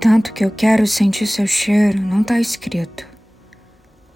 tanto que eu quero sentir seu cheiro não tá escrito.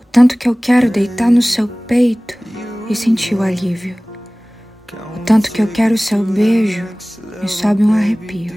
O tanto que eu quero deitar no seu peito e sentir o alívio. O tanto que eu quero seu beijo me sobe um arrepio.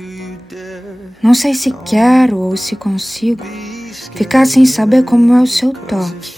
Não sei se quero ou se consigo ficar sem saber como é o seu toque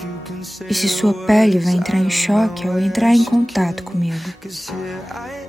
e se sua pele vai entrar em choque ou entrar em contato comigo.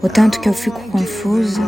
O tanto que eu fico confusa,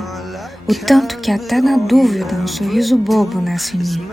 o tanto que até na dúvida um sorriso bobo nasce em mim.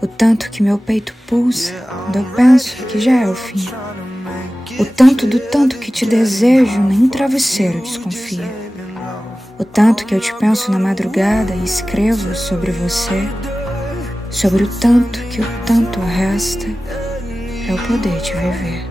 O tanto que meu peito pulsa quando eu penso que já é o fim. O tanto do tanto que te desejo, nem travesseiro desconfia. O tanto que eu te penso na madrugada e escrevo sobre você. Sobre o tanto que o tanto resta é o poder de viver.